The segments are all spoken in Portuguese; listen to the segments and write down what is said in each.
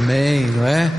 Amém, não é?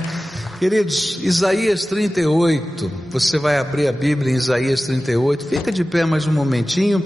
Queridos, Isaías 38, você vai abrir a Bíblia em Isaías 38, fica de pé mais um momentinho.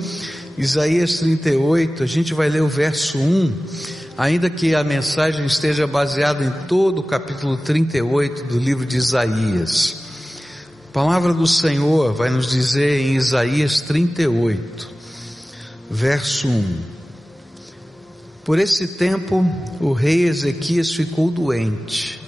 Isaías 38, a gente vai ler o verso 1, ainda que a mensagem esteja baseada em todo o capítulo 38 do livro de Isaías. A palavra do Senhor vai nos dizer em Isaías 38, verso 1. Por esse tempo, o rei Ezequias ficou doente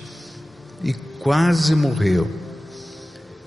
e quase morreu.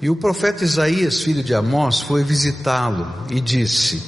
E o profeta Isaías, filho de Amós, foi visitá-lo e disse: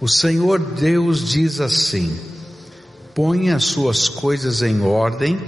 O Senhor Deus diz assim: Ponha as suas coisas em ordem,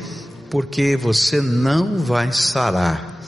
porque você não vai sarar.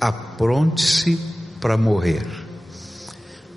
Apronte-se para morrer.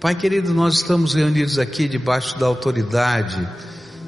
Pai querido, nós estamos reunidos aqui debaixo da autoridade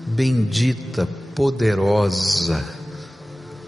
bendita, poderosa,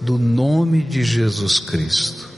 do nome de Jesus Cristo.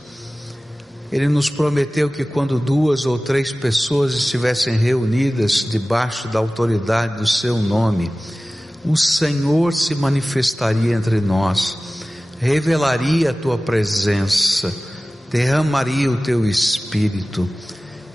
Ele nos prometeu que quando duas ou três pessoas estivessem reunidas debaixo da autoridade do seu nome, o Senhor se manifestaria entre nós, revelaria a tua presença, derramaria o teu espírito.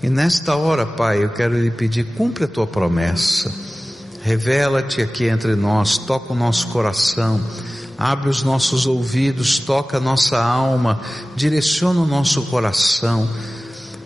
E nesta hora, Pai, eu quero lhe pedir, cumpre a tua promessa. Revela-te aqui entre nós, toca o nosso coração abre os nossos ouvidos, toca a nossa alma, direciona o nosso coração,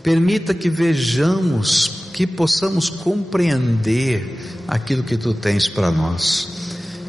permita que vejamos, que possamos compreender aquilo que tu tens para nós.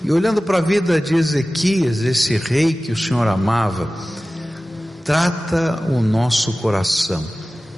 E olhando para a vida de Ezequias, esse rei que o Senhor amava, trata o nosso coração.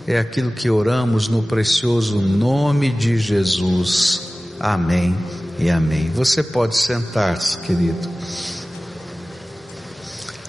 É aquilo que oramos no precioso nome de Jesus. Amém e amém. Você pode sentar-se, querido.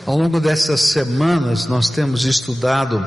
Ao longo dessas semanas nós temos estudado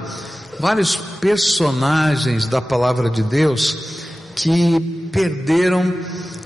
vários personagens da palavra de Deus que perderam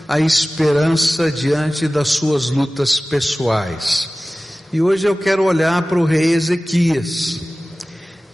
a esperança diante das suas lutas pessoais. E hoje eu quero olhar para o rei Ezequias.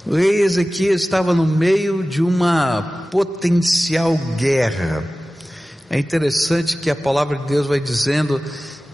O rei Ezequias estava no meio de uma potencial guerra. É interessante que a palavra de Deus vai dizendo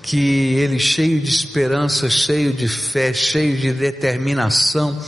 que ele cheio de esperança, cheio de fé, cheio de determinação,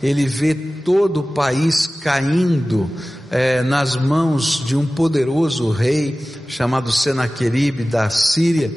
ele vê todo o país caindo é, nas mãos de um poderoso rei chamado Senaqueribe da Síria,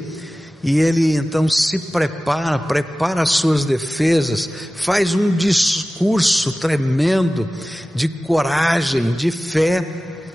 e ele então se prepara, prepara as suas defesas, faz um discurso tremendo de coragem, de fé,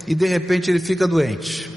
e de repente ele fica doente.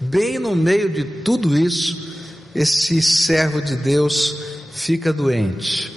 Bem no meio de tudo isso, esse servo de Deus fica doente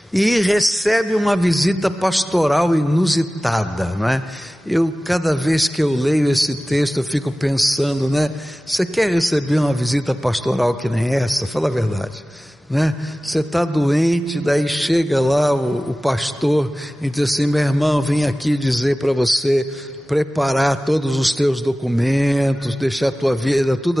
e recebe uma visita pastoral inusitada, não é? Eu, cada vez que eu leio esse texto, eu fico pensando, né? Você quer receber uma visita pastoral que nem essa? Fala a verdade, né? Você está doente, daí chega lá o, o pastor e diz assim, meu irmão, vim aqui dizer para você preparar todos os teus documentos, deixar a tua vida tudo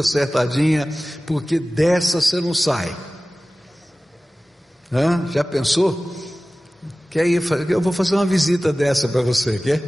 acertadinha, porque dessa você não sai. Hã? Já pensou? Quer ir, eu vou fazer uma visita dessa para você, quer?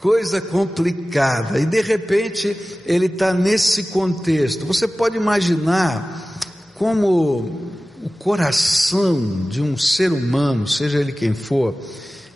Coisa complicada. E de repente ele está nesse contexto. Você pode imaginar como o coração de um ser humano, seja ele quem for,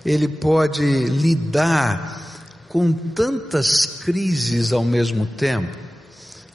ele pode lidar com tantas crises ao mesmo tempo,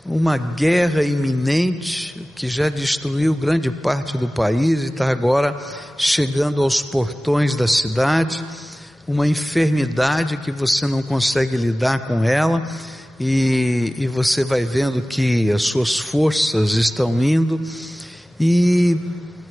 uma guerra iminente que já destruiu grande parte do país e está agora chegando aos portões da cidade, uma enfermidade que você não consegue lidar com ela e, e você vai vendo que as suas forças estão indo e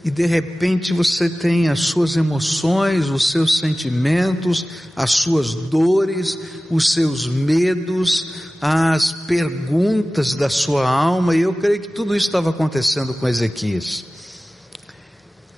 e de repente você tem as suas emoções, os seus sentimentos, as suas dores, os seus medos, as perguntas da sua alma, e eu creio que tudo isso estava acontecendo com Ezequias.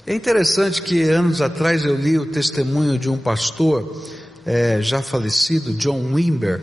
É interessante que anos atrás eu li o testemunho de um pastor, é, já falecido, John Wimber,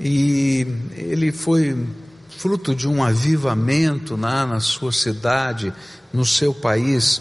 e ele foi fruto de um avivamento na, na sua cidade, no seu país.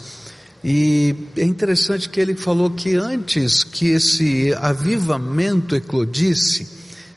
E é interessante que ele falou que antes que esse avivamento eclodisse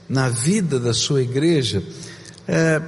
na vida da sua igreja, é,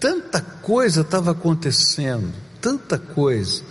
tanta coisa estava acontecendo, tanta coisa,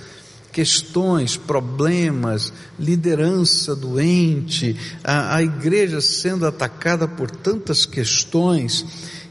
questões, problemas, liderança doente, a, a igreja sendo atacada por tantas questões,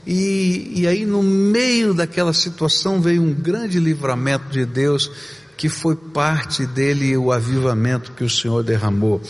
e, e aí no meio daquela situação veio um grande livramento de Deus, que foi parte dele o avivamento que o Senhor derramou.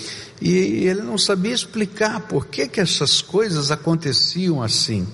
E ele não sabia explicar por que que essas coisas aconteciam assim.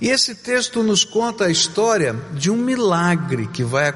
E esse texto nos conta a história de um milagre que vai,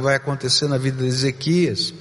vai acontecer na vida de Ezequias.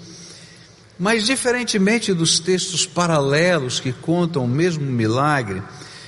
Mas, diferentemente dos textos paralelos que contam o mesmo milagre,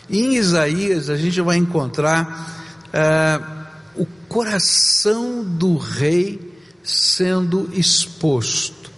em Isaías a gente vai encontrar ah, o coração do rei sendo exposto.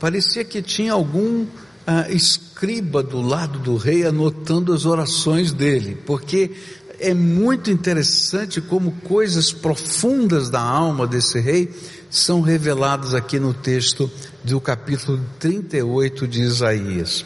Parecia que tinha algum ah, escriba do lado do rei anotando as orações dele, porque é muito interessante como coisas profundas da alma desse rei são reveladas aqui no texto do capítulo 38 de Isaías.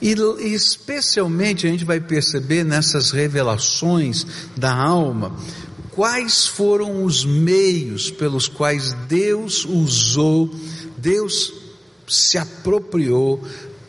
E, especialmente a gente vai perceber nessas revelações da alma quais foram os meios pelos quais Deus usou, Deus se apropriou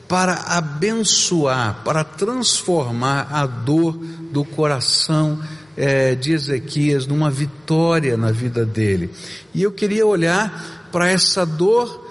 para abençoar, para transformar a dor do coração é, de Ezequias numa vitória na vida dele. E eu queria olhar para essa dor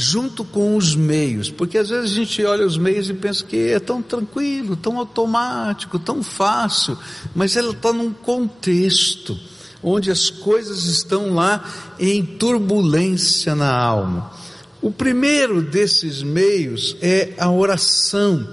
junto com os meios, porque às vezes a gente olha os meios e pensa que é tão tranquilo, tão automático, tão fácil, mas ela está num contexto onde as coisas estão lá em turbulência na alma. O primeiro desses meios é a oração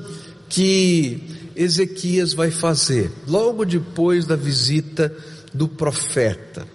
que Ezequias vai fazer, logo depois da visita do profeta.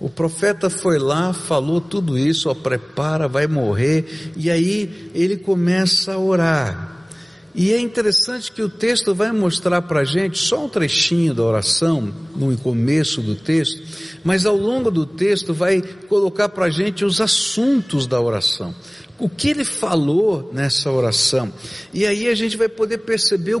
O profeta foi lá, falou tudo isso, ó, prepara, vai morrer, e aí ele começa a orar. E é interessante que o texto vai mostrar para a gente só um trechinho da oração, no começo do texto, mas ao longo do texto vai colocar para a gente os assuntos da oração. O que ele falou nessa oração. E aí a gente vai poder perceber o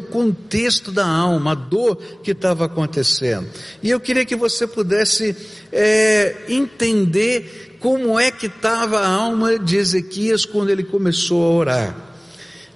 contexto da alma, a dor que estava acontecendo. E eu queria que você pudesse é, entender como é que estava a alma de Ezequias quando ele começou a orar.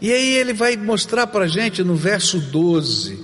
E aí ele vai mostrar para a gente no verso 12,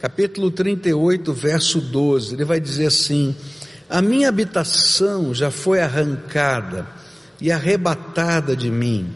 capítulo 38, verso 12, ele vai dizer assim: a minha habitação já foi arrancada e arrebatada de mim,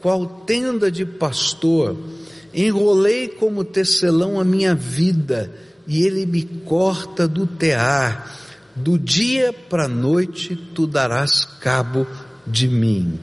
qual tenda de pastor, enrolei como tecelão a minha vida, e ele me corta do tear, do dia para a noite tu darás cabo de mim.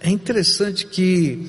É interessante que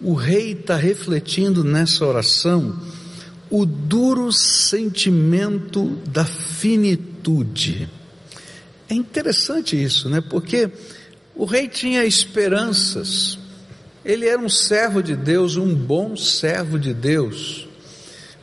o rei está refletindo nessa oração o duro sentimento da finitude. É interessante isso, né? Porque o rei tinha esperanças. Ele era um servo de Deus, um bom servo de Deus.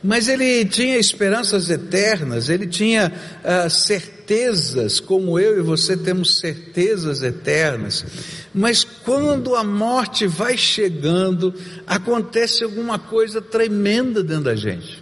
Mas ele tinha esperanças eternas, ele tinha ah, certezas, como eu e você temos certezas eternas. Mas quando a morte vai chegando, acontece alguma coisa tremenda dentro da gente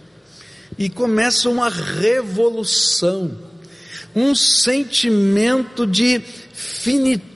e começa uma revolução, um sentimento de finitude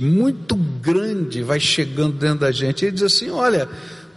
muito grande vai chegando dentro da gente. Ele diz assim: Olha,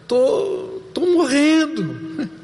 tô, tô morrendo.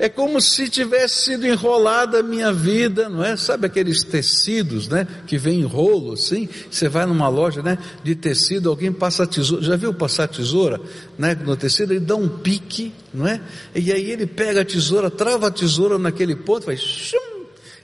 É como se tivesse sido enrolada a minha vida, não é? Sabe aqueles tecidos, né? Que vem em rolo, assim? Você vai numa loja, né? De tecido, alguém passa a tesoura. Já viu passar a tesoura, né? No tecido, ele dá um pique, não é? E aí ele pega a tesoura, trava a tesoura naquele ponto, faz chum.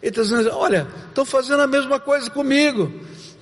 Ele está dizendo, olha, estão fazendo a mesma coisa comigo.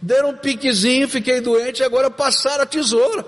Deram um piquezinho, fiquei doente, agora passaram a tesoura.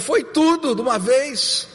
Foi tudo de uma vez.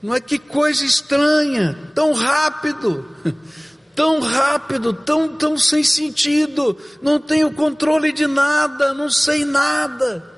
Não é que coisa estranha, tão rápido, tão rápido, tão, tão sem sentido, não tenho controle de nada, não sei nada.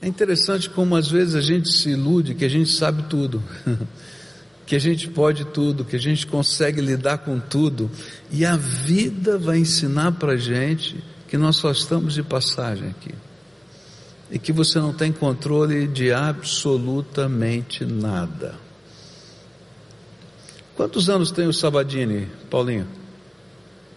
É interessante como às vezes a gente se ilude que a gente sabe tudo, que a gente pode tudo, que a gente consegue lidar com tudo, e a vida vai ensinar para a gente que nós só estamos de passagem aqui e que você não tem controle de absolutamente nada. Quantos anos tem o Sabadini, Paulinho?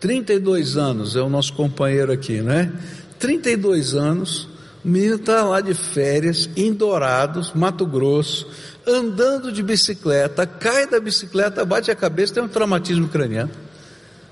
32 anos é o nosso companheiro aqui, né? 32 anos, o menino está lá de férias, em Dourados, Mato Grosso, andando de bicicleta, cai da bicicleta, bate a cabeça, tem um traumatismo craniano,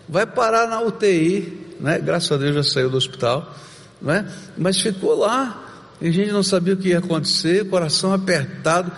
vai parar na UTI, né? Graças a Deus já saiu do hospital, né? Mas ficou lá, e a gente não sabia o que ia acontecer, coração apertado,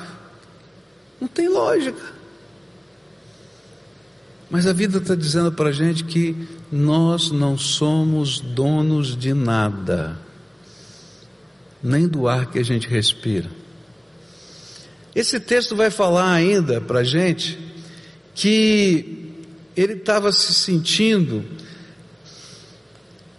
não tem lógica. Mas a vida está dizendo para a gente que nós não somos donos de nada, nem do ar que a gente respira. Esse texto vai falar ainda para a gente que ele estava se sentindo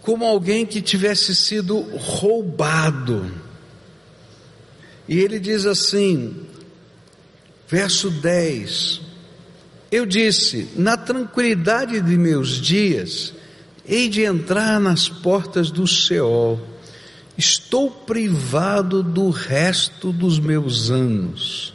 como alguém que tivesse sido roubado. E ele diz assim, verso 10: eu disse: Na tranquilidade de meus dias, hei de entrar nas portas do Sheol. Estou privado do resto dos meus anos.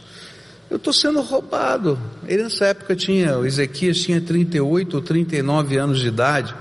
Eu estou sendo roubado. Ele nessa época tinha, o Ezequias tinha 38 ou 39 anos de idade,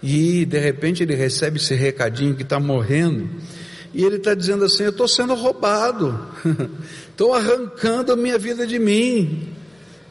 e de repente ele recebe esse recadinho que está morrendo, e ele está dizendo assim: Eu estou sendo roubado, estou arrancando a minha vida de mim,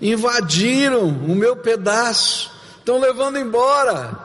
invadiram o meu pedaço, estão levando embora.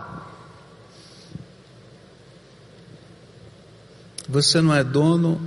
Você não é dono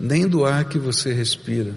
nem do ar que você respira.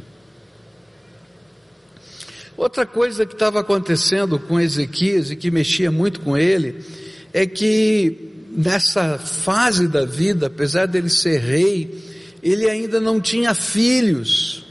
Outra coisa que estava acontecendo com Ezequias e que mexia muito com ele, é que nessa fase da vida, apesar dele ser rei, ele ainda não tinha filhos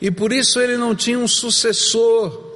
e por isso ele não tinha um sucessor,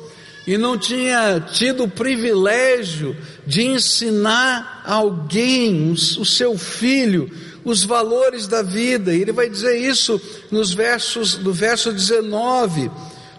e não tinha tido o privilégio de ensinar alguém, o seu filho, os valores da vida. E ele vai dizer isso nos versos, no verso 19,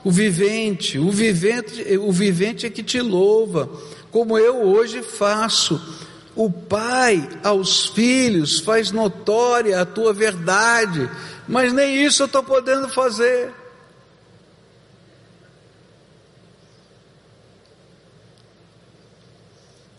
o vivente, o vivente, o vivente é que te louva, como eu hoje faço. O pai aos filhos faz notória a tua verdade, mas nem isso eu estou podendo fazer.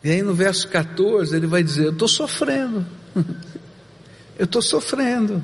E aí no verso 14 ele vai dizer: Eu estou sofrendo, eu estou sofrendo.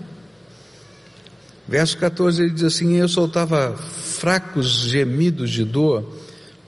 Verso 14 ele diz assim: Eu soltava fracos gemidos de dor,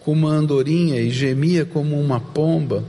como uma andorinha, e gemia como uma pomba.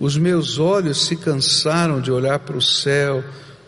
Os meus olhos se cansaram de olhar para o céu.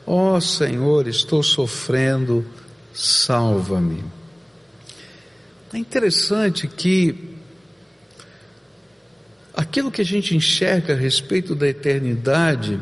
Ó oh, Senhor, estou sofrendo, salva-me. É interessante que aquilo que a gente enxerga a respeito da eternidade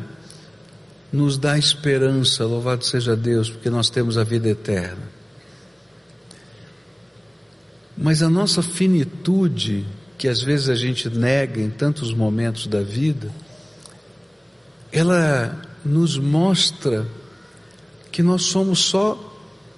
nos dá esperança, louvado seja Deus, porque nós temos a vida eterna. Mas a nossa finitude, que às vezes a gente nega em tantos momentos da vida, ela nos mostra que nós somos só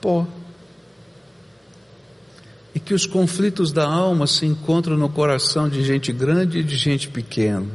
pó e que os conflitos da alma se encontram no coração de gente grande e de gente pequena,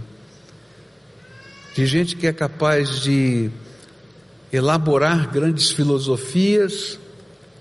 de gente que é capaz de elaborar grandes filosofias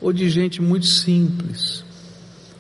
ou de gente muito simples,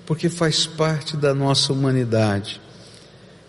porque faz parte da nossa humanidade.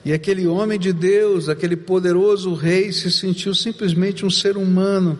E aquele homem de Deus, aquele poderoso rei, se sentiu simplesmente um ser humano.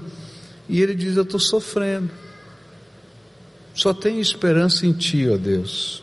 E ele diz: Eu estou sofrendo. Só tenho esperança em Ti, ó Deus.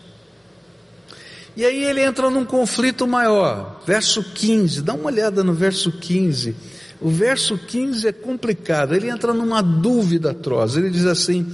E aí ele entra num conflito maior. Verso 15, dá uma olhada no verso 15. O verso 15 é complicado, ele entra numa dúvida atroz. Ele diz assim: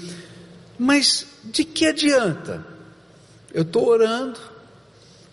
Mas de que adianta? Eu estou orando,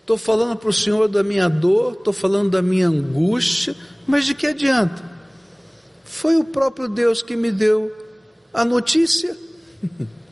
estou falando para o Senhor da minha dor, estou falando da minha angústia, mas de que adianta? Foi o próprio Deus que me deu a notícia.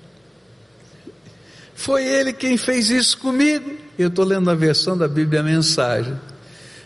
Foi Ele quem fez isso comigo. Eu estou lendo a versão da Bíblia a mensagem.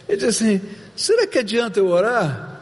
Ele diz assim: será que adianta eu orar?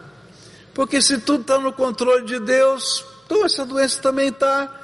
Porque se tudo está no controle de Deus, então essa doença também está.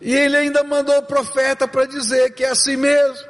E ele ainda mandou o profeta para dizer que é assim mesmo.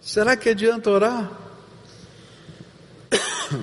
Será que adianta orar?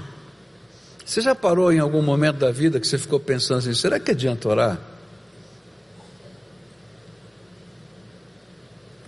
Você já parou em algum momento da vida que você ficou pensando assim: será que adianta orar?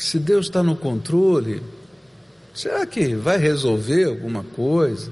Se Deus está no controle, será que vai resolver alguma coisa?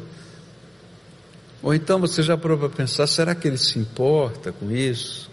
Ou então você já parou para pensar, será que ele se importa com isso?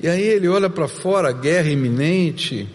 E aí ele olha para fora, guerra iminente.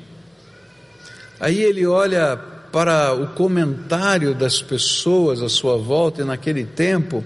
Aí ele olha para o comentário das pessoas à sua volta, e naquele tempo,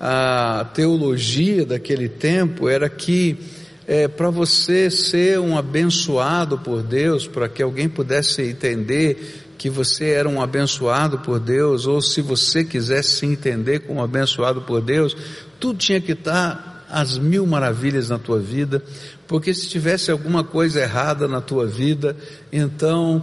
a teologia daquele tempo era que é, para você ser um abençoado por Deus, para que alguém pudesse entender que você era um abençoado por Deus, ou se você quisesse se entender como abençoado por Deus, tudo tinha que estar às mil maravilhas na tua vida, porque se tivesse alguma coisa errada na tua vida, então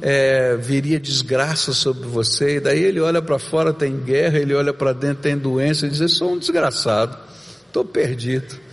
é, viria desgraça sobre você, e daí ele olha para fora, tem guerra, ele olha para dentro, tem doença, e diz, eu sou um desgraçado, estou perdido,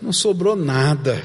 não sobrou nada.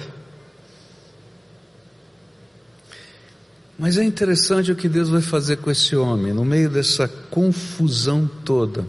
Mas é interessante o que Deus vai fazer com esse homem, no meio dessa confusão toda.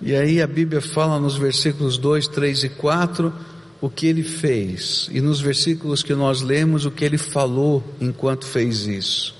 E aí a Bíblia fala nos versículos 2, 3 e 4 o que ele fez, e nos versículos que nós lemos o que ele falou enquanto fez isso.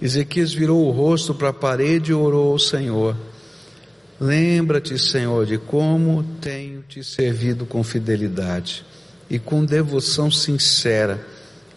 Ezequias virou o rosto para a parede e orou ao Senhor. Lembra-te, Senhor, de como tenho te servido com fidelidade e com devoção sincera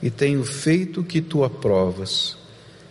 e tenho feito o que tu aprovas.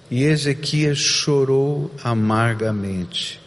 E Ezequias chorou amargamente.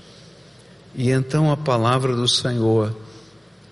E então a palavra do Senhor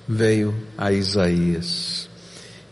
veio a Isaías.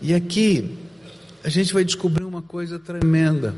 E aqui a gente vai descobrir uma coisa tremenda.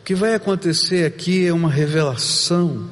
O que vai acontecer aqui é uma revelação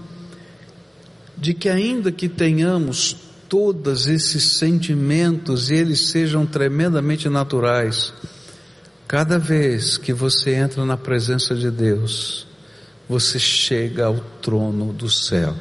de que ainda que tenhamos todos esses sentimentos e eles sejam tremendamente naturais, cada vez que você entra na presença de Deus, você chega ao trono do céu.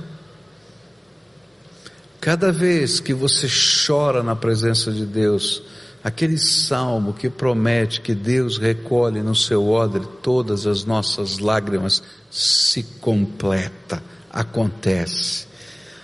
Cada vez que você chora na presença de Deus, aquele salmo que promete que Deus recolhe no seu odre todas as nossas lágrimas, se completa, acontece.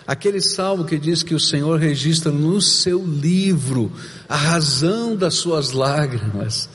Aquele salmo que diz que o Senhor registra no seu livro a razão das suas lágrimas,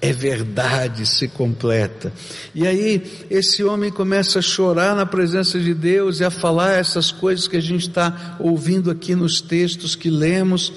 é verdade, se completa. E aí, esse homem começa a chorar na presença de Deus e a falar essas coisas que a gente está ouvindo aqui nos textos que lemos.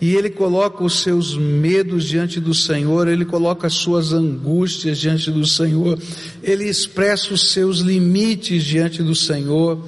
E ele coloca os seus medos diante do Senhor, ele coloca as suas angústias diante do Senhor, ele expressa os seus limites diante do Senhor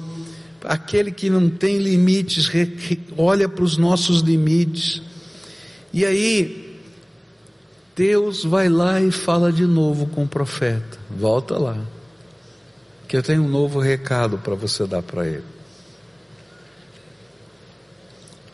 aquele que não tem limites, olha para os nossos limites. E aí, Deus vai lá e fala de novo com o profeta. Volta lá, que eu tenho um novo recado para você dar para ele.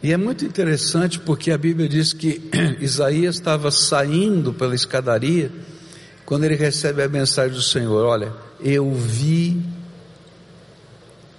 E é muito interessante porque a Bíblia diz que Isaías estava saindo pela escadaria quando ele recebe a mensagem do Senhor: Olha, eu vi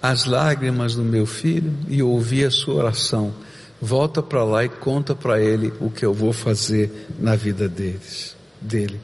as lágrimas do meu filho e ouvi a sua oração. Volta para lá e conta para ele o que eu vou fazer na vida deles, dele.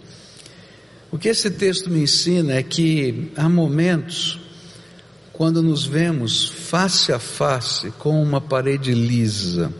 O que esse texto me ensina é que há momentos quando nos vemos face a face com uma parede lisa,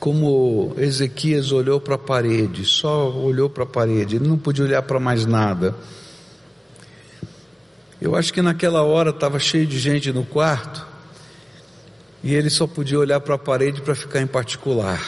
como Ezequias olhou para a parede, só olhou para a parede, ele não podia olhar para mais nada. Eu acho que naquela hora estava cheio de gente no quarto e ele só podia olhar para a parede para ficar em particular.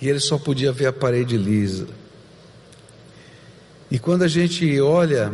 E ele só podia ver a parede lisa. E quando a gente olha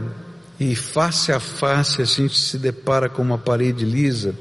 e face a face a gente se depara com uma parede lisa,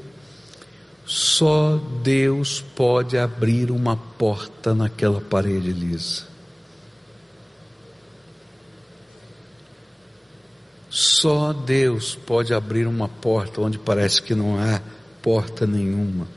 só Deus pode abrir uma porta naquela parede lisa. Só Deus pode abrir uma porta onde parece que não há porta nenhuma.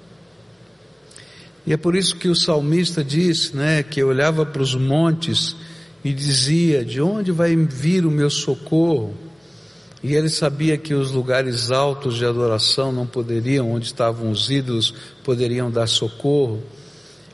E é por isso que o salmista disse, né, que olhava para os montes e dizia: De onde vai vir o meu socorro? E ele sabia que os lugares altos de adoração não poderiam, onde estavam os ídolos, poderiam dar socorro.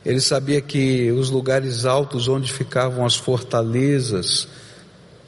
Ele sabia que os lugares altos onde ficavam as fortalezas,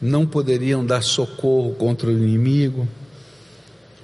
não poderiam dar socorro contra o inimigo,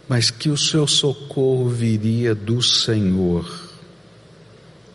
mas que o seu socorro viria do Senhor.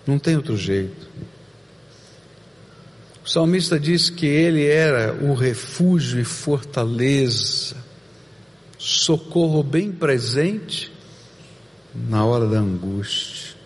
Não tem outro jeito. O salmista diz que ele era o refúgio e fortaleza socorro bem presente na hora da angústia.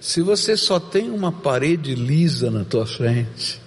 Se você só tem uma parede lisa na tua frente,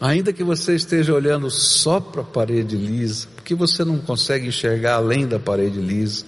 ainda que você esteja olhando só para a parede lisa, porque você não consegue enxergar além da parede lisa,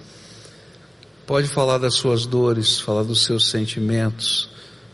pode falar das suas dores, falar dos seus sentimentos,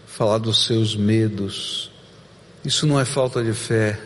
falar dos seus medos. Isso não é falta de fé,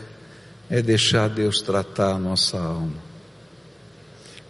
é deixar Deus tratar a nossa alma.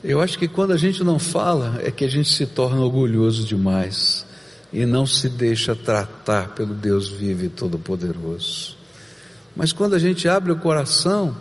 Eu acho que quando a gente não fala, é que a gente se torna orgulhoso demais e não se deixa tratar pelo Deus vivo e todo-poderoso. Mas quando a gente abre o coração,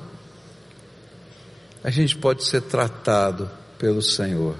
a gente pode ser tratado pelo Senhor.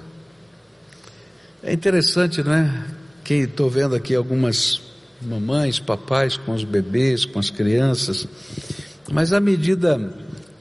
É interessante, não é? Que estou vendo aqui algumas mamães, papais com os bebês, com as crianças, mas à medida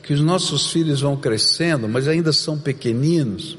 que os nossos filhos vão crescendo, mas ainda são pequeninos,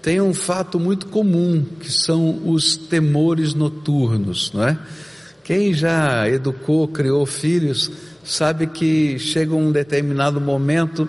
tem um fato muito comum, que são os temores noturnos, não é? Quem já educou, criou filhos, sabe que chega um determinado momento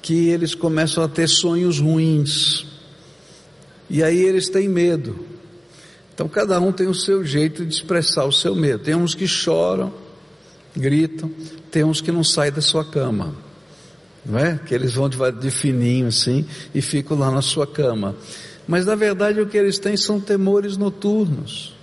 que eles começam a ter sonhos ruins. E aí eles têm medo. Então cada um tem o seu jeito de expressar o seu medo. Tem uns que choram, gritam, tem uns que não saem da sua cama não é? Que eles vão de fininho assim e ficam lá na sua cama. Mas na verdade o que eles têm são temores noturnos.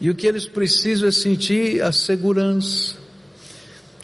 E o que eles precisam é sentir a segurança.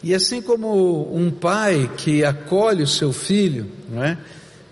E assim como um pai que acolhe o seu filho, não é?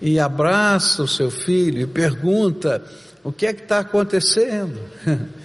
E abraça o seu filho e pergunta o que é que está acontecendo.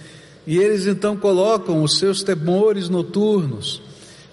E eles então colocam os seus temores noturnos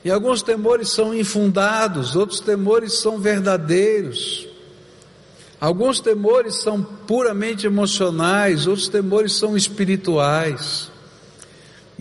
e alguns temores são infundados, outros temores são verdadeiros. Alguns temores são puramente emocionais, outros temores são espirituais.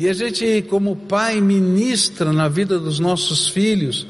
E a gente, como pai, ministra na vida dos nossos filhos,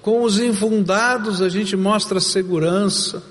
com os infundados a gente mostra segurança,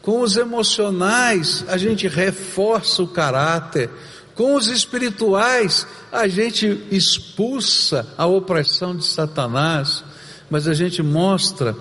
com os emocionais a gente reforça o caráter, com os espirituais, a gente expulsa a opressão de Satanás, mas a gente mostra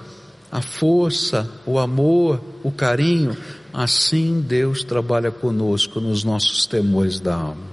a força, o amor, o carinho. Assim Deus trabalha conosco nos nossos temores da alma.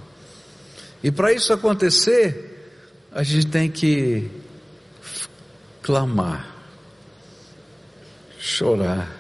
E para isso acontecer, a gente tem que clamar, chorar,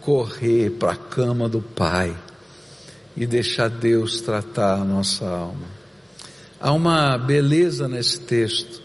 correr para a cama do Pai e deixar Deus tratar a nossa alma. Há uma beleza nesse texto,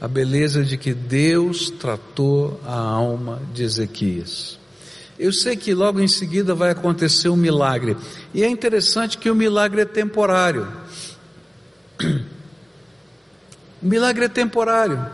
a beleza de que Deus tratou a alma de Ezequias. Eu sei que logo em seguida vai acontecer um milagre, e é interessante que o milagre é temporário. O milagre é temporário,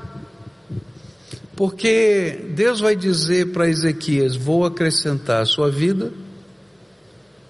porque Deus vai dizer para Ezequias: Vou acrescentar a sua vida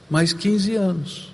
mais 15 anos.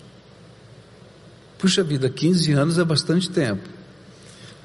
Puxa vida, 15 anos é bastante tempo.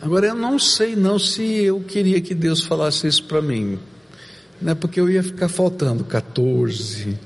Agora eu não sei não se eu queria que Deus falasse isso para mim. Não é porque eu ia ficar faltando 14,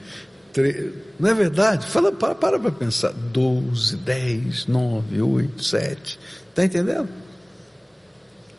13, não é verdade? Fala, para para para pensar. 12, 10, 9, 8, 7. Está entendendo?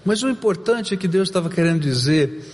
Mas o importante é que Deus estava querendo dizer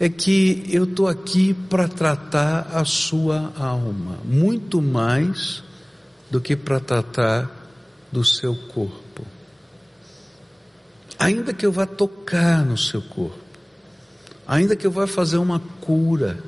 é que eu estou aqui para tratar a sua alma, muito mais do que para tratar do seu corpo. Ainda que eu vá tocar no seu corpo, ainda que eu vá fazer uma cura,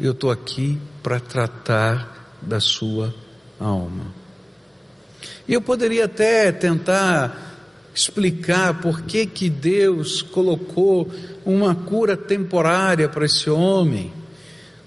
eu estou aqui para tratar da sua alma. E eu poderia até tentar explicar por que que Deus colocou uma cura temporária para esse homem.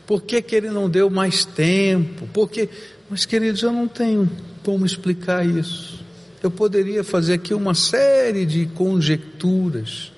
Por que que ele não deu mais tempo? Porque, mas queridos, eu não tenho como explicar isso. Eu poderia fazer aqui uma série de conjecturas,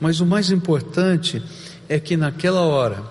mas o mais importante é que naquela hora,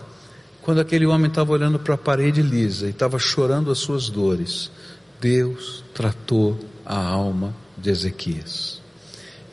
quando aquele homem estava olhando para a parede lisa e estava chorando as suas dores, Deus tratou a alma de Ezequias.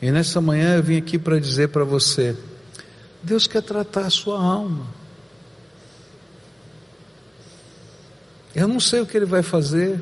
E nessa manhã eu vim aqui para dizer para você: Deus quer tratar a sua alma. Eu não sei o que Ele vai fazer,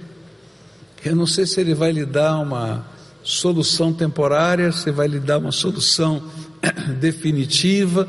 eu não sei se Ele vai lhe dar uma solução temporária, se vai lhe dar uma solução definitiva,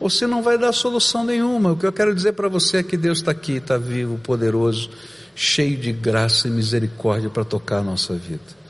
você não vai dar solução nenhuma. O que eu quero dizer para você é que Deus está aqui, está vivo, poderoso, cheio de graça e misericórdia para tocar a nossa vida.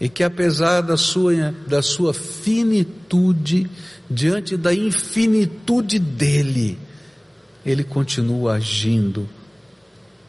E que apesar da sua, da sua finitude, diante da infinitude dele, ele continua agindo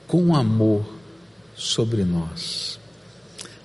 com amor sobre nós.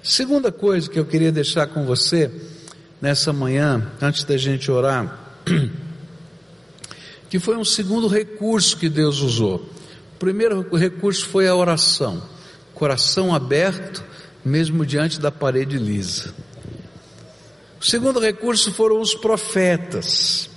Segunda coisa que eu queria deixar com você nessa manhã, antes da gente orar, que foi um segundo recurso que Deus usou. O primeiro recurso foi a oração, coração aberto, mesmo diante da parede lisa. O segundo recurso foram os profetas.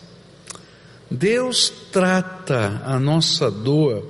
Deus trata a nossa dor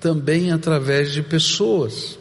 também através de pessoas.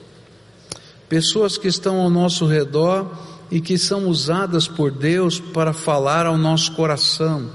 Pessoas que estão ao nosso redor e que são usadas por Deus para falar ao nosso coração.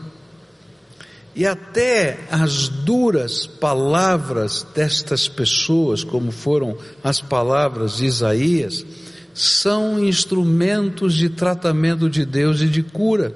E até as duras palavras destas pessoas, como foram as palavras de Isaías, são instrumentos de tratamento de Deus e de cura.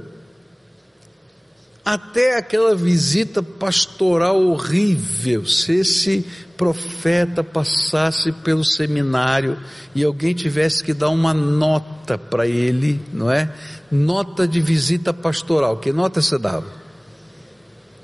Até aquela visita pastoral horrível, se esse profeta passasse pelo seminário e alguém tivesse que dar uma nota para ele, não é? Nota de visita pastoral. Que nota você dava?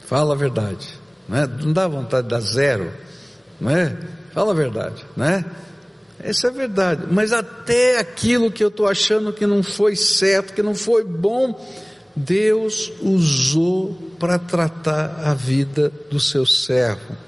Fala a verdade. Não, é? não dá vontade de dar zero. Não é? Fala a verdade. Não é? Essa é a verdade. Mas até aquilo que eu estou achando que não foi certo, que não foi bom, Deus usou para tratar a vida do seu servo.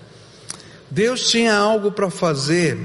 Deus tinha algo para fazer,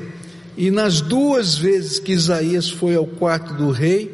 e nas duas vezes que Isaías foi ao quarto do rei,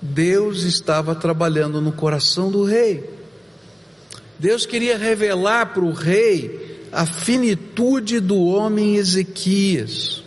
Deus estava trabalhando no coração do rei. Deus queria revelar para o rei a finitude do homem Ezequias.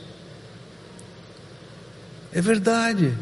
É verdade.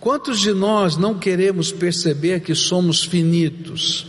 Quantos de nós não queremos perceber que somos finitos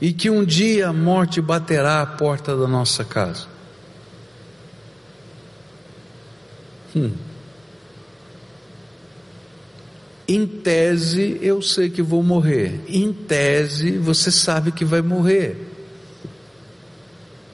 e que um dia a morte baterá à porta da nossa casa? Hum. Em tese, eu sei que vou morrer. Em tese, você sabe que vai morrer.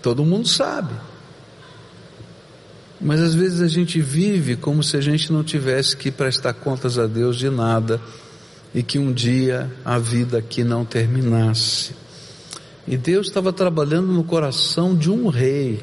Todo mundo sabe. Mas às vezes a gente vive como se a gente não tivesse que prestar contas a Deus de nada e que um dia a vida aqui não terminasse. E Deus estava trabalhando no coração de um rei,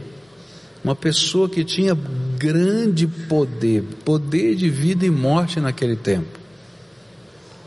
uma pessoa que tinha grande poder, poder de vida e morte naquele tempo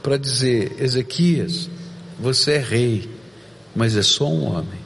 para dizer: Ezequias, você é rei, mas é só um homem.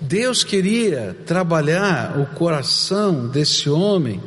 Deus queria trabalhar o coração desse homem,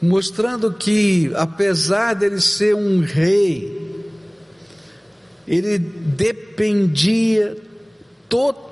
mostrando que, apesar dele ser um rei, ele dependia totalmente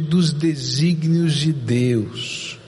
dos desígnios de Deus.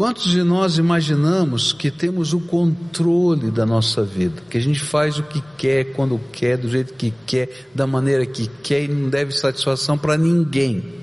Quantos de nós imaginamos que temos o controle da nossa vida, que a gente faz o que quer, quando quer, do jeito que quer, da maneira que quer e não deve satisfação para ninguém?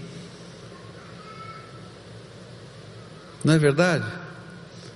Não é verdade?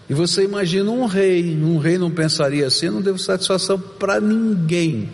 E você imagina um rei, um rei não pensaria assim, não devo satisfação para ninguém.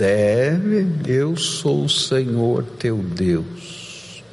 Deve, eu sou o Senhor teu Deus.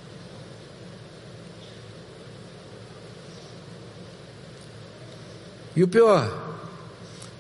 E o pior,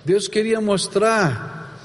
Deus queria mostrar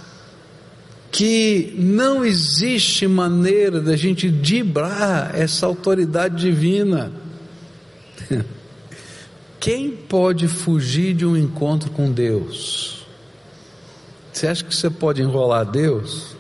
que não existe maneira da gente dibrar essa autoridade divina. Quem pode fugir de um encontro com Deus? Você acha que você pode enrolar Deus?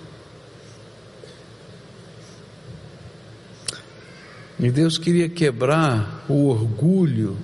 E Deus queria quebrar o orgulho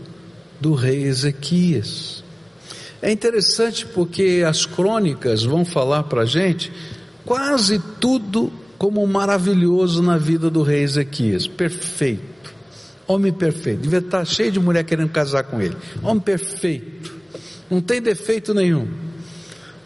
do rei Ezequias. É interessante porque as crônicas vão falar para a gente quase tudo como maravilhoso na vida do rei Ezequias. Perfeito. Homem perfeito. Devia estar cheio de mulher querendo casar com ele. Homem perfeito. Não tem defeito nenhum.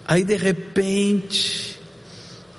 Aí de repente,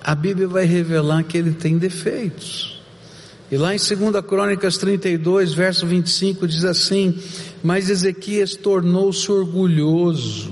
a Bíblia vai revelar que ele tem defeitos. E lá em 2 Crônicas 32, verso 25, diz assim: Mas Ezequias tornou-se orgulhoso,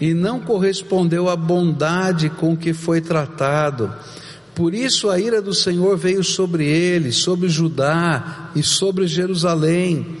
e não correspondeu à bondade com que foi tratado. Por isso a ira do Senhor veio sobre ele, sobre Judá e sobre Jerusalém.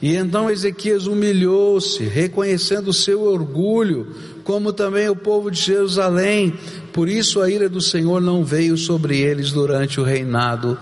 E então Ezequias humilhou-se, reconhecendo o seu orgulho, como também o povo de Jerusalém. Por isso a ira do Senhor não veio sobre eles durante o reinado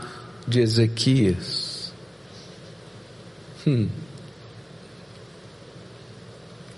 de Ezequias. Hum.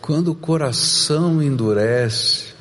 Quando o coração endurece,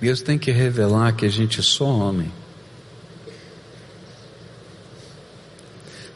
Deus tem que revelar que a gente é só homem.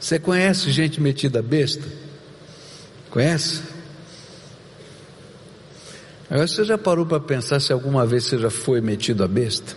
Você conhece gente metida besta? Conhece? Agora você já parou para pensar se alguma vez você já foi metido a besta?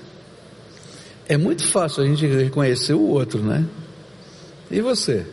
É muito fácil a gente reconhecer o outro, né? E você?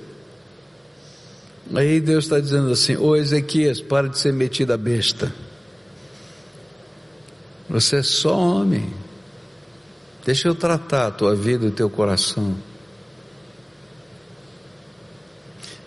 Aí Deus está dizendo assim: Ô Ezequias, para de ser metido a besta. Você é só homem. Deixa eu tratar a tua vida e o teu coração.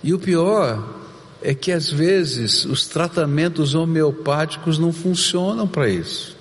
E o pior é que às vezes os tratamentos homeopáticos não funcionam para isso.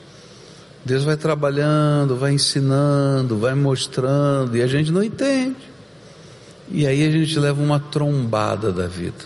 Deus vai trabalhando, vai ensinando, vai mostrando e a gente não entende. E aí a gente leva uma trombada da vida.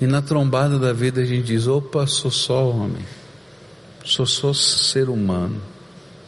E na trombada da vida a gente diz: opa, sou só homem, sou só ser humano,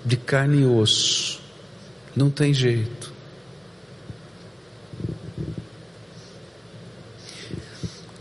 de carne e osso, não tem jeito.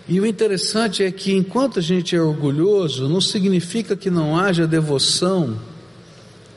E o interessante é que enquanto a gente é orgulhoso, não significa que não haja devoção,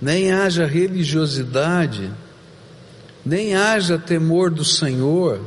nem haja religiosidade, nem haja temor do Senhor,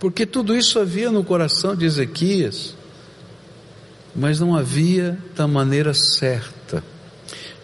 porque tudo isso havia no coração de Ezequias, mas não havia da maneira certa.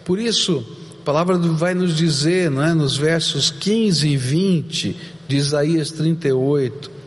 Por isso, a palavra vai nos dizer, não é, nos versos 15 e 20 de Isaías 38,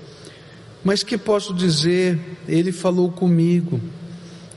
mas que posso dizer, ele falou comigo,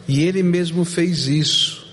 e ele mesmo fez isso.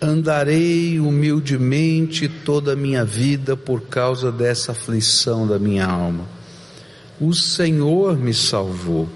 Andarei humildemente toda a minha vida por causa dessa aflição da minha alma. O Senhor me salvou.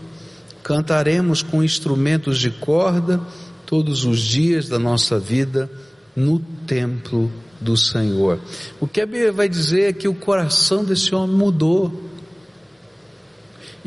Cantaremos com instrumentos de corda todos os dias da nossa vida no templo do Senhor. O que a Bíblia vai dizer é que o coração desse homem mudou.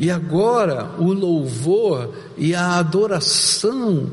E agora o louvor e a adoração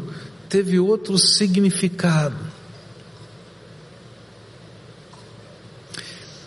teve outro significado.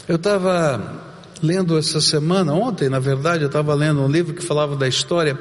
Eu estava lendo essa semana, ontem na verdade, eu estava lendo um livro que falava da história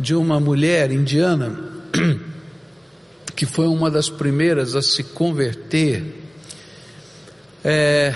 de uma mulher indiana que foi uma das primeiras a se converter. É,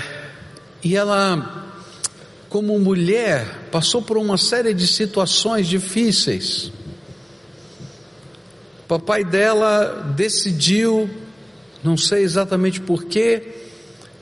e ela como mulher, passou por uma série de situações difíceis. O papai dela decidiu, não sei exatamente porquê,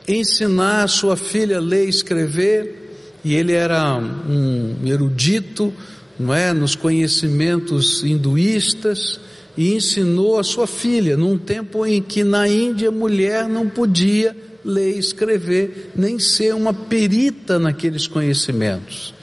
ensinar a sua filha a ler e escrever, e ele era um erudito, não é, nos conhecimentos hinduístas, e ensinou a sua filha num tempo em que na Índia mulher não podia ler escrever, nem ser uma perita naqueles conhecimentos.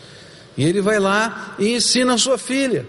E ele vai lá e ensina a sua filha.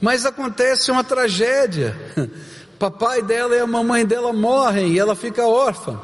Mas acontece uma tragédia. Papai dela e a mamãe dela morrem e ela fica órfã.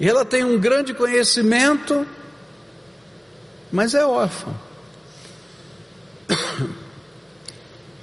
E ela tem um grande conhecimento, mas é órfã.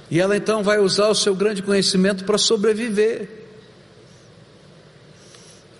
E ela então vai usar o seu grande conhecimento para sobreviver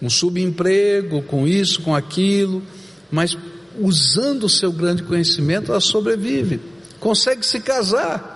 um subemprego, com isso, com aquilo, mas usando o seu grande conhecimento, ela sobrevive, consegue se casar.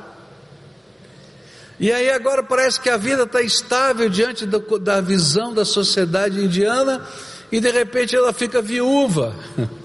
E aí agora parece que a vida está estável diante da, da visão da sociedade indiana, e de repente ela fica viúva.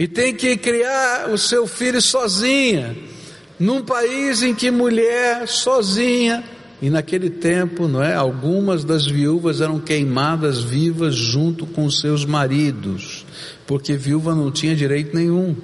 E tem que criar o seu filho sozinha, num país em que mulher sozinha e naquele tempo, não é, algumas das viúvas eram queimadas vivas junto com seus maridos, porque viúva não tinha direito nenhum.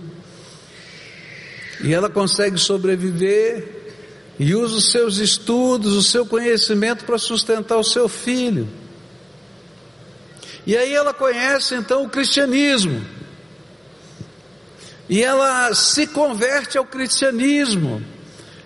E ela consegue sobreviver e usa os seus estudos, o seu conhecimento para sustentar o seu filho. E aí ela conhece então o cristianismo. E ela se converte ao cristianismo.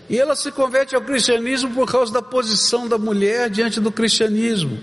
E ela se converte ao cristianismo por causa da posição da mulher diante do cristianismo.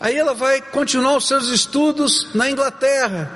Aí ela vai continuar os seus estudos na Inglaterra.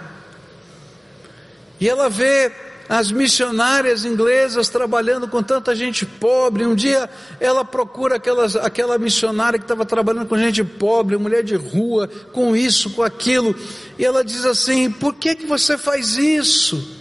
E ela vê as missionárias inglesas trabalhando com tanta gente pobre. Um dia ela procura aquelas, aquela missionária que estava trabalhando com gente pobre, mulher de rua, com isso, com aquilo. E ela diz assim: Por que, que você faz isso?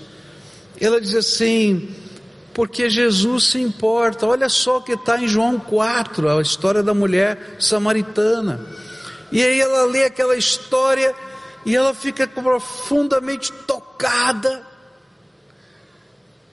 Ela diz assim: Porque Jesus se importa. Olha só o que está em João 4, a história da mulher samaritana. E aí ela lê aquela história e ela fica profundamente tocada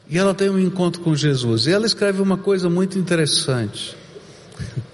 e ela tem um encontro com Jesus. E ela escreve uma coisa muito interessante.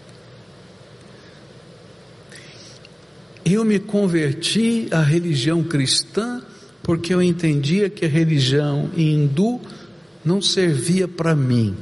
Eu me converti à religião cristã porque eu entendia que a religião hindu não servia para mim,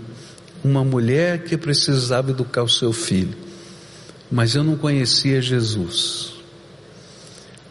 uma mulher que precisava educar o seu filho. Mas eu não conhecia Jesus.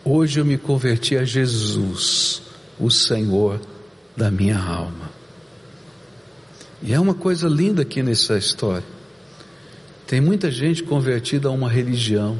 Hoje eu me converti a Jesus, o Senhor da minha alma. E é uma coisa linda aqui nessa história. Tem muita gente convertida a uma religião,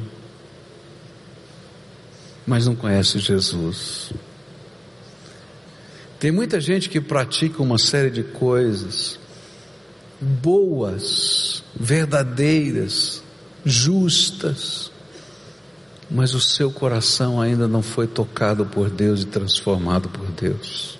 mas não conhece Jesus. Tem muita gente que pratica uma série de coisas boas, verdadeiras, justas, mas o seu coração ainda não foi tocado por Deus e transformado por Deus.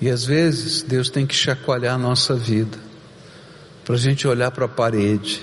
E às vezes Deus tem que chacoalhar a nossa vida, para a gente olhar para a parede,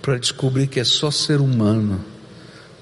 para descobrir que é só ser humano,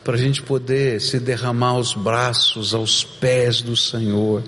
para a gente poder se derramar aos braços, aos pés do Senhor,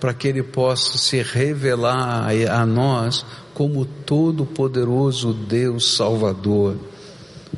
para que Ele possa se revelar a nós como todo-poderoso Deus Salvador.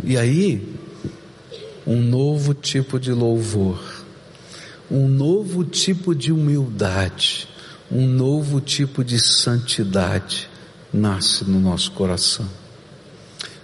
E aí, um novo tipo de louvor, um novo tipo de humildade, um novo tipo de santidade nasce no nosso coração.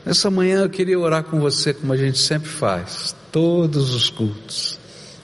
Nessa manhã eu queria orar com você como a gente sempre faz, todos os cultos.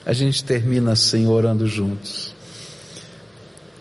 A gente termina assim, orando juntos.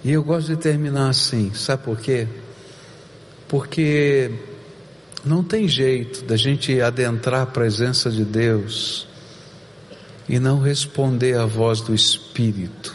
E eu gosto de terminar assim, sabe por quê? Porque não tem jeito da gente adentrar a presença de Deus e não responder à voz do Espírito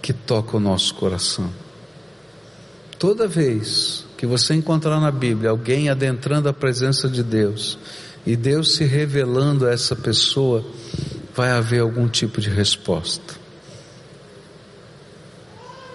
que toca o nosso coração. Toda vez que você encontrar na Bíblia alguém adentrando a presença de Deus e Deus se revelando a essa pessoa, vai haver algum tipo de resposta.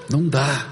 Não dá.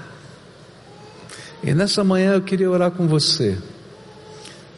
E nessa manhã eu queria orar com você.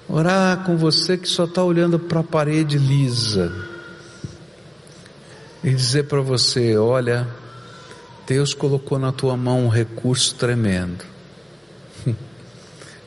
Orar com você que só está olhando para a parede lisa. E dizer para você: olha, Deus colocou na tua mão um recurso tremendo.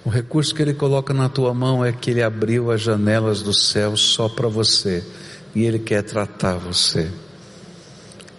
O recurso que Ele coloca na tua mão é que Ele abriu as janelas do céu só para você e Ele quer tratar você.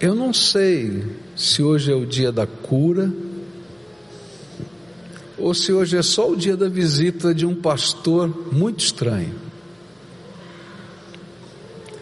Eu não sei se hoje é o dia da cura ou se hoje é só o dia da visita de um pastor muito estranho.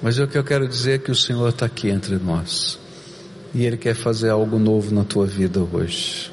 Mas o que eu quero dizer é que o Senhor está aqui entre nós e Ele quer fazer algo novo na tua vida hoje.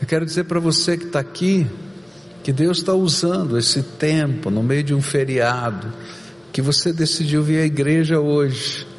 Eu quero dizer para você que está aqui, que Deus está usando esse tempo no meio de um feriado, que você decidiu vir à igreja hoje,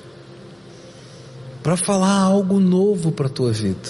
para falar algo novo para a tua vida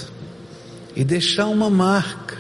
e deixar uma marca,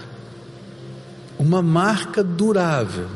uma marca durável.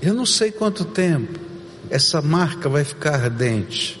Eu não sei quanto tempo essa marca vai ficar ardente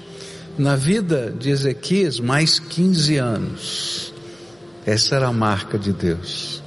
na vida de Ezequias, mais 15 anos. Essa era a marca de Deus.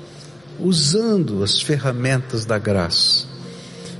Usando as ferramentas da graça,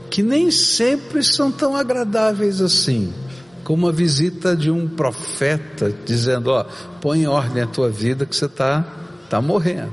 que nem sempre são tão agradáveis assim, como a visita de um profeta dizendo: Ó, põe em ordem a tua vida que você está tá morrendo.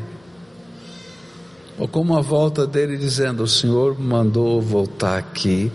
Ou como a volta dele dizendo: O Senhor mandou voltar aqui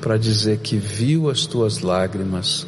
para dizer que viu as tuas lágrimas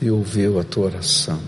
e ouviu a tua oração.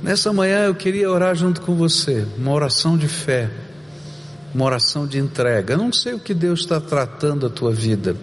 Nessa manhã eu queria orar junto com você, uma oração de fé, uma oração de entrega. Eu não sei o que Deus está tratando a tua vida,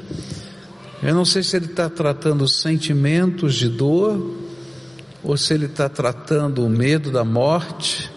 Eu não sei se ele está tratando sentimentos de dor, ou se ele está tratando o medo da morte,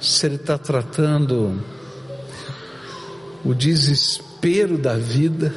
se ele está tratando o desespero da vida,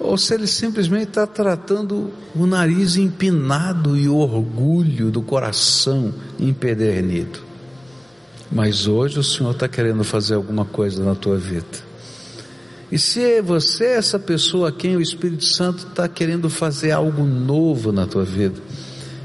ou se ele simplesmente está tratando o nariz empinado e o orgulho do coração empedernido. Mas hoje o Senhor está querendo fazer alguma coisa na tua vida. E se você é essa pessoa a quem o Espírito Santo está querendo fazer algo novo na tua vida,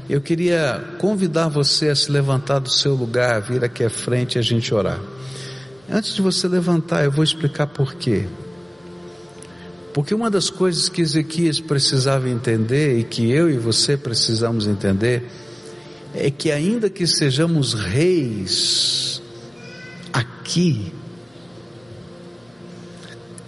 eu queria convidar você a se levantar do seu lugar, vir aqui à frente e a gente orar. Antes de você levantar, eu vou explicar por quê. Porque uma das coisas que Ezequias precisava entender e que eu e você precisamos entender é que ainda que sejamos reis aqui,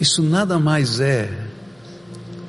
isso nada mais é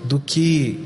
do que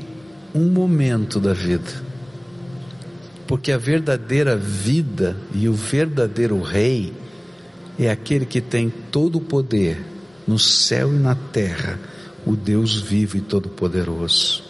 um momento da vida. Porque a verdadeira vida e o verdadeiro rei é aquele que tem todo o poder no céu e na terra, o Deus vivo e todo-poderoso.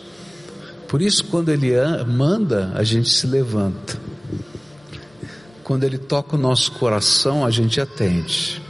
Por isso, quando Ele manda, a gente se levanta. Quando Ele toca o nosso coração, a gente atende.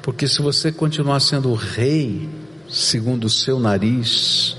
Porque se você continuar sendo rei, segundo o seu nariz,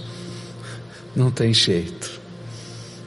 não tem jeito.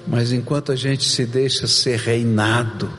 Mas enquanto a gente se deixa ser reinado,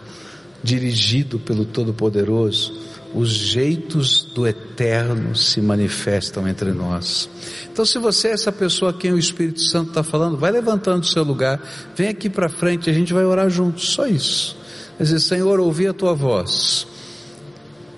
dirigido pelo Todo-Poderoso, os jeitos do eterno se manifestam entre nós. Então, se você é essa pessoa a quem o Espírito Santo está falando, vai levantando do seu lugar, vem aqui para frente, a gente vai orar juntos, só isso. Dizer, Senhor, ouvi a tua voz.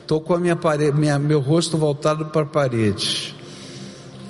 Estou com a minha parede, minha, meu rosto voltado para a parede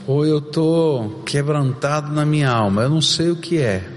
ou eu estou quebrantado na minha alma, eu não sei o que é,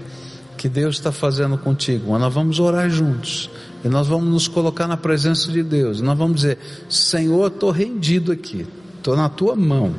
que Deus está fazendo contigo, mas nós vamos orar juntos, e nós vamos nos colocar na presença de Deus, e nós vamos dizer: Senhor, estou rendido aqui, estou na tua mão,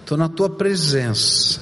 estou na tua presença,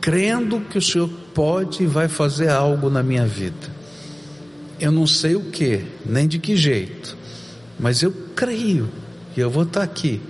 crendo que o Senhor pode e vai fazer algo na minha vida. Eu não sei o que, nem de que jeito, mas eu creio e eu vou estar aqui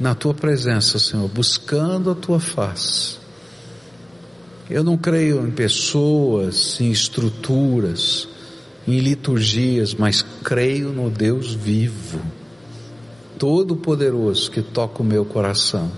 na tua presença, Senhor, buscando a tua face. Eu não creio em pessoas, em estruturas, em liturgias, mas creio no Deus vivo, todo-poderoso que toca o meu coração.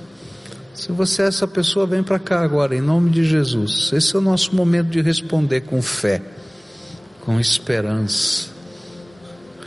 Se você é essa pessoa, vem para cá agora, em nome de Jesus. Esse é o nosso momento de responder com fé, com esperança.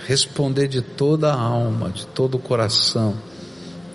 Responder de toda a alma, de todo o coração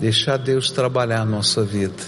Deixar Deus trabalhar a nossa vida.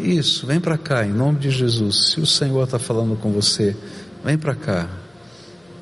Isso, vem para cá, em nome de Jesus. Se o Senhor está falando com você, vem para cá.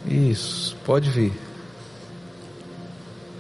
Isso, pode vir.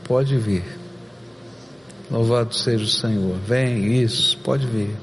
Pode vir. Louvado seja o Senhor. Vem, isso, pode vir.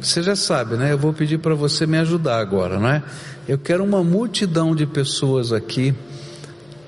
Você já sabe, né? Eu vou pedir para você me ajudar agora, não é? Eu quero uma multidão de pessoas aqui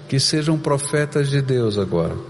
que sejam profetas de Deus agora.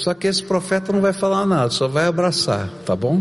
Só que esse profeta não vai falar nada, só vai abraçar, tá bom?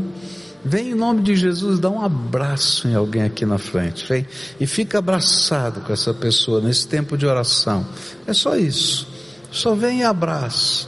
Vem em nome de Jesus, dá um abraço em alguém aqui na frente, vem e fica abraçado com essa pessoa nesse tempo de oração. É só isso. Só vem e abraça.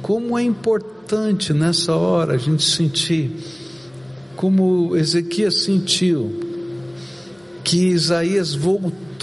Como é importante nessa hora a gente sentir como Ezequias sentiu que Isaías voltou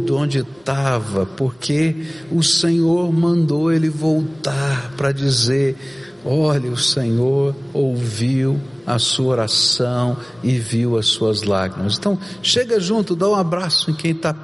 de onde estava, porque o Senhor mandou ele voltar para dizer: olha, o Senhor ouviu a sua oração e viu as suas lágrimas. Então, chega junto, dá um abraço em quem está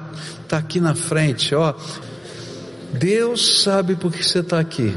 tá aqui na frente, ó. Deus sabe por que você está aqui.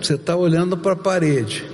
Você está olhando para a parede.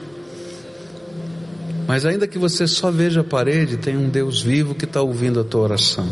Mas ainda que você só veja a parede, tem um Deus vivo que está ouvindo a tua oração.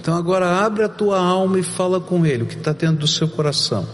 Então agora abre a tua alma e fala com Ele, o que está dentro do seu coração.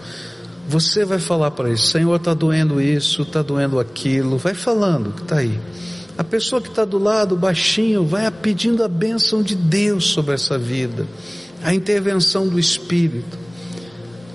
Você vai falar para Ele, Senhor, está doendo isso, está doendo aquilo, vai falando que está aí. A pessoa que está do lado, baixinho, vai pedindo a bênção de Deus sobre essa vida, a intervenção do Espírito.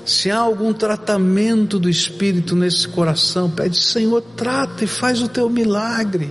Se há algum tratamento do Espírito nesse coração, pede, Senhor, trata e faz o teu milagre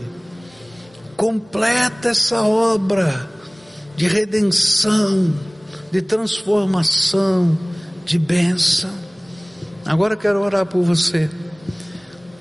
completa essa obra de redenção, de transformação, de bênção. Agora quero orar por você.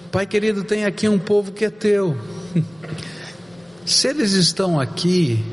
Pai querido, tem aqui um povo que é teu. Se eles estão aqui,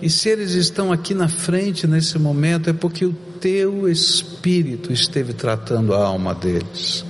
E se eles estão aqui na frente nesse momento, é porque o teu Espírito esteve tratando a alma deles.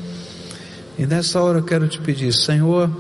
E nessa hora eu quero te pedir, Senhor,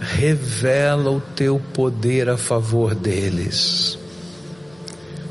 revela o teu poder a favor deles.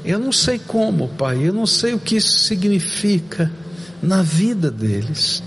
Eu não sei como, Pai, eu não sei o que isso significa na vida deles,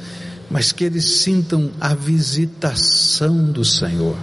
mas que eles sintam a visitação do Senhor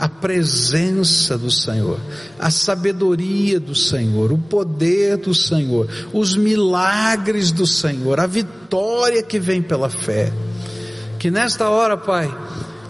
a presença do Senhor, a sabedoria do Senhor, o poder do Senhor, os milagres do Senhor, a vitória que vem pela fé. Que nesta hora, Pai,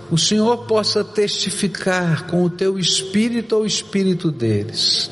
o Senhor possa testificar com o teu espírito ao espírito deles.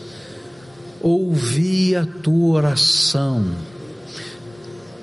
Ouvi a tua oração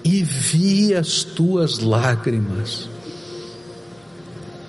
e vi as tuas lágrimas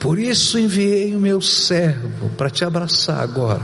por isso enviei o meu servo para te abraçar agora.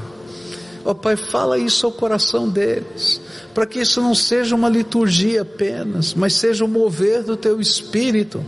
Ó oh, Pai, fala isso ao coração deles, para que isso não seja uma liturgia apenas, mas seja o mover do teu espírito.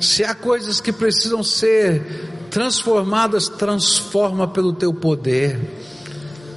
Se há coisas que precisam ser transformadas, transforma pelo teu poder.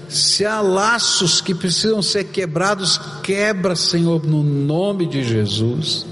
Se há laços que precisam ser quebrados, quebra, Senhor, no nome de Jesus.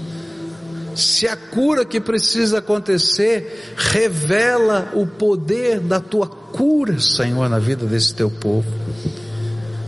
Se a cura que precisa acontecer revela o poder da tua cura, Senhor, na vida desse teu povo.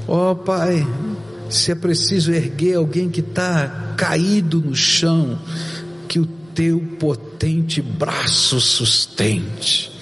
Ó oh, Pai, se é preciso erguer alguém que está caído no chão, que o teu potente braço sustente.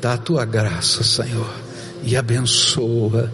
Dá a tua graça, Senhor, e abençoa.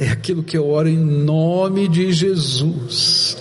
É aquilo que eu oro em nome de Jesus.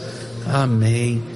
Amém